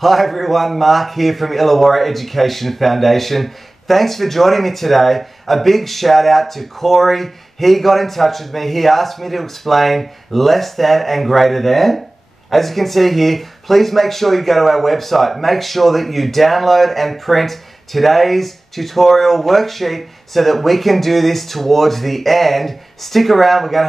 Hi everyone, Mark here from Illawarra Education Foundation. Thanks for joining me today. A big shout out to Corey. He got in touch with me. He asked me to explain less than and greater than. As you can see here, please make sure you go to our website. Make sure that you download and print today's tutorial worksheet so that we can do this towards the end. Stick around, we're going to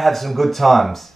have some good times.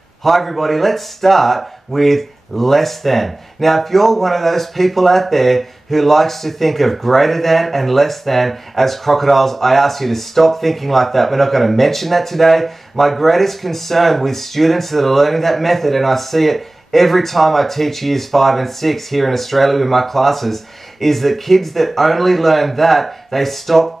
Hi everybody, let's start with less than. Now if you're one of those people out there who likes to think of greater than and less than as crocodiles, I ask you to stop thinking like that. We're not going to mention that today. My greatest concern with students that are learning that method, and I see it every time I teach years five and six here in Australia with my classes, is that kids that only learn that, they stop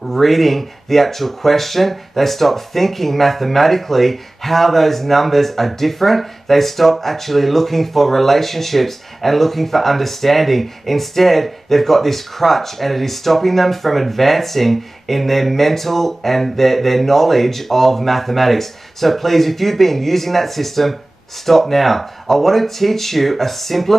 reading the actual question, they stop thinking mathematically how those numbers are different, they stop actually looking for relationships and looking for understanding. Instead, they've got this crutch and it is stopping them from advancing in their mental and their, their knowledge of mathematics. So please, if you've been using that system, Stop now. I want to teach you a simpler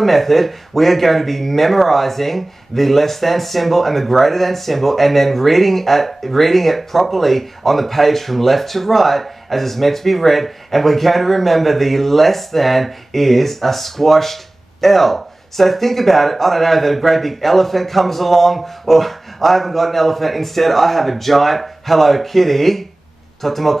method. We are going to be memorizing the less than symbol and the greater than symbol and then reading, at, reading it properly on the page from left to right as it's meant to be read. And we're going to remember the less than is a squashed L. So think about it. I don't know that a great big elephant comes along or I haven't got an elephant. Instead, I have a giant Hello Kitty. Totemo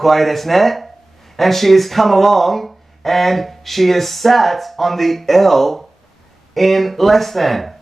kawaii desu ne? And she has come along and she is sat on the L in less than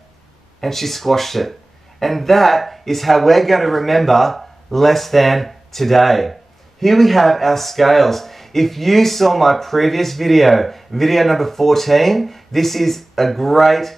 and she squashed it. And that is how we're going to remember less than today. Here we have our scales. If you saw my previous video, video number 14, this is a great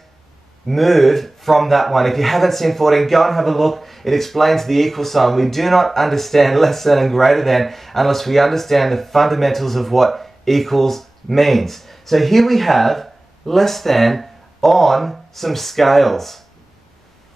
move from that one. If you haven't seen 14, go and have a look. It explains the equal sign. We do not understand less than and greater than unless we understand the fundamentals of what equals means. So here we have less than on some scales.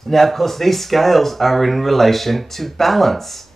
Now, of course, these scales are in relation to balance.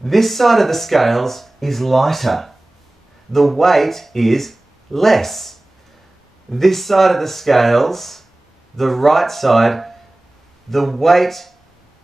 This side of the scales is lighter. The weight is less. This side of the scales, the right side, the weight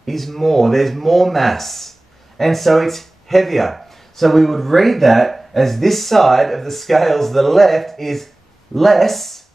is more. There's more mass. And so it's heavier. So we would read that as this side of the scales, the left, is less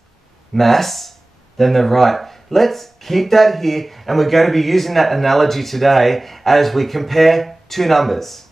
mass than the right. Let's keep that here, and we're going to be using that analogy today as we compare two numbers.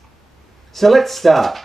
So let's start.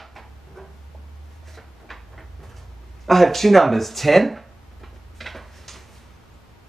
I have two numbers, 10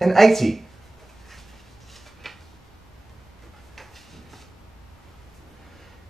and 80.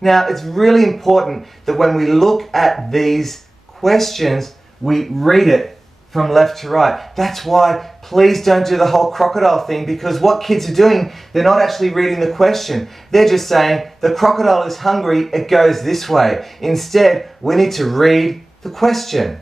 Now, it's really important that when we look at these questions, we read it from left to right. That's why please don't do the whole crocodile thing because what kids are doing, they're not actually reading the question. They're just saying, the crocodile is hungry, it goes this way. Instead, we need to read the question.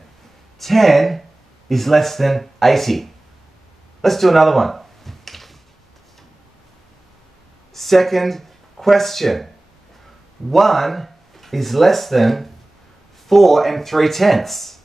10 is less than 80. Let's do another one. Second question. 1 is less than 4 and 3 tenths.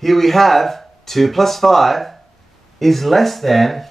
Here we have 2 plus 5 is less than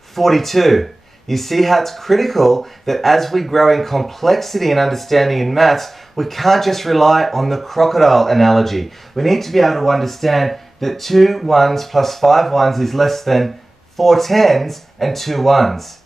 42. You see how it's critical that as we grow in complexity and understanding in maths, we can't just rely on the crocodile analogy. We need to be able to understand that 2 ones plus 5 ones is less than 4 tens and 2 ones.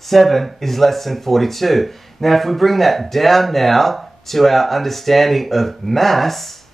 7 is less than 42. Now if we bring that down now to our understanding of mass,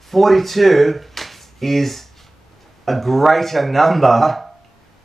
42 is a greater number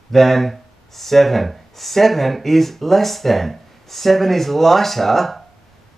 than 7. 7 is less than. 7 is lighter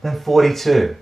than 42.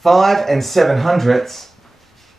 5 and 7 hundredths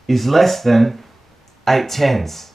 is less than 8 tenths.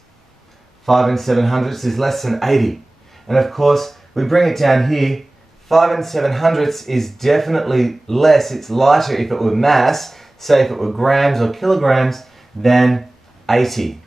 5 and 7 hundredths is less than 80. And of course, we bring it down here, 5 and 7 hundredths is definitely less, it's lighter if it were mass, say if it were grams or kilograms, than 80.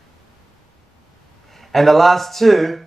And the last two,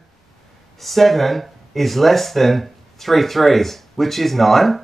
7 is less than 3 threes, which is 9.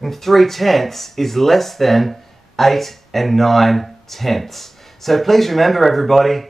And 3 tenths is less than 8 and 9 tenths. So please remember everybody,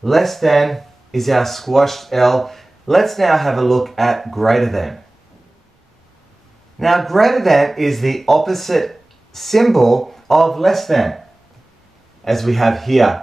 less than is our squashed L. Let's now have a look at greater than. Now greater than is the opposite symbol of less than, as we have here.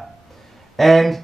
And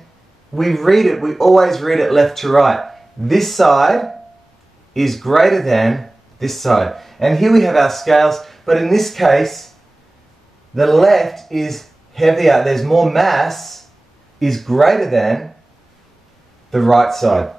we read it, we always read it left to right. This side is greater than this side. And here we have our scales, but in this case, the left is heavier. There's more mass, is greater than the right side.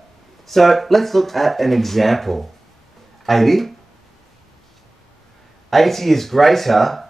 So let's look at an example. 80. 80 is greater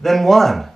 than 1.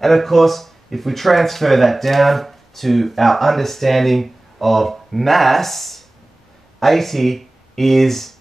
And of course, if we transfer that down to our understanding of mass, 80 is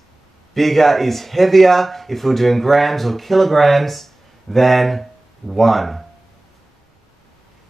bigger, is heavier, if we're doing grams or kilograms, than 1.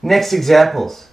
Next examples.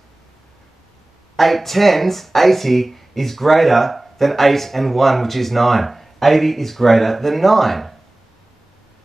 8 tens, 80, is greater than 8 and 1, which is 9. 80 is greater than 9.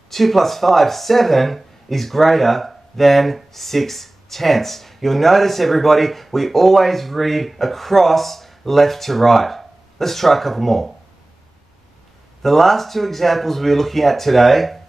2 plus 5, 7, is greater than 6 tenths. You'll notice, everybody, we always read across left to right. Let's try a couple more. The last two examples we're looking at today,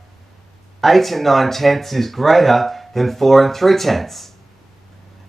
8 and 9 tenths is greater than 4 and 3 tenths.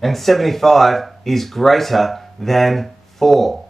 And 75 is greater than 4.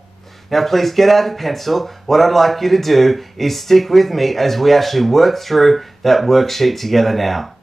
Now please get out a pencil. What I'd like you to do is stick with me as we actually work through that worksheet together now.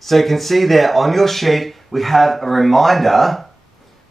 So you can see there on your sheet we have a reminder.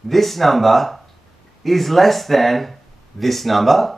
This number is less than this number.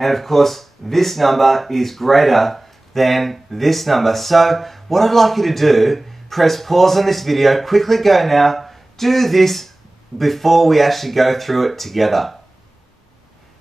And of course this number is greater than this number. So what I'd like you to do, press pause on this video, quickly go now, do this before we actually go through it together.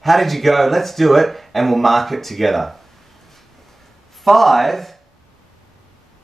How did you go? Let's do it and we'll mark it together. 5,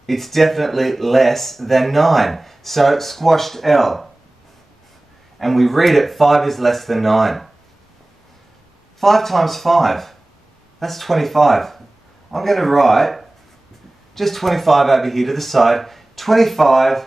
it's definitely less than 9. So squashed L. And we read it, 5 is less than 9. 5 times 5, that's 25. I'm going to write just 25 over here to the side. 25,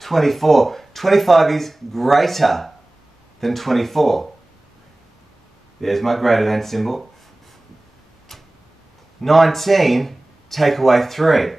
24. 25 is greater than 24. There's my greater than symbol. 19, take away 3.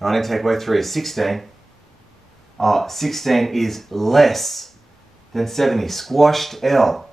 19 take away 3 is 16. Oh, 16 is less than 70. Squashed L.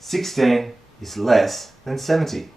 16 is less than 70.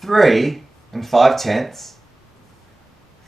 3 and 5 tenths.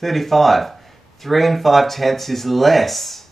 35. 3 and 5 tenths is less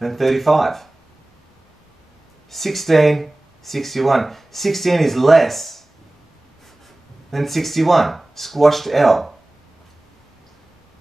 than 35. 16, 61. 16 is less than 61. Squashed L.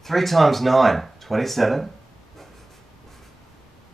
3 times 9, 27.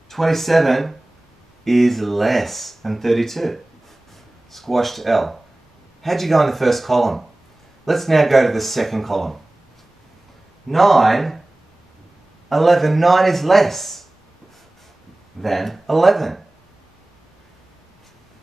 27 is less than 32. Squashed L. How'd you go in the first column? Let's now go to the second column. 9, 11. 9 is less than 11.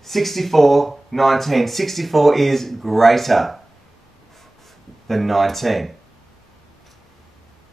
64, 19. 64 is greater than 19.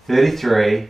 33,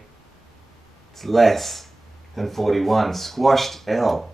it's less than 41. Squashed L.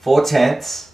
4 tenths,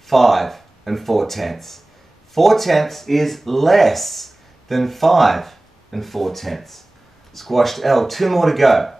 5 and 4 tenths. 4 tenths is less than 5 and 4 tenths. Squashed L. Two more to go.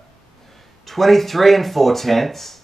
23 and 4 tenths,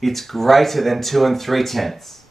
it's greater than 2 and 3 tenths.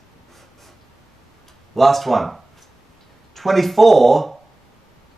Last one. 24,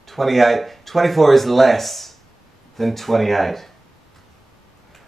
28. 24 is less than 28.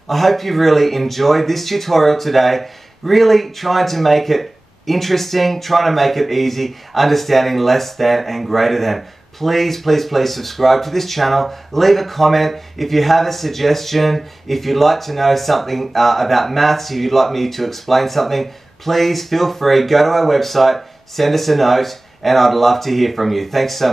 I hope you've really enjoyed this tutorial today. Really trying to make it interesting, trying to make it easy, understanding less than and greater than. Please, please, please subscribe to this channel. Leave a comment if you have a suggestion, if you'd like to know something uh, about maths, if you'd like me to explain something, please feel free, go to our website, send us a note, and I'd love to hear from you. Thanks so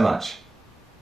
much.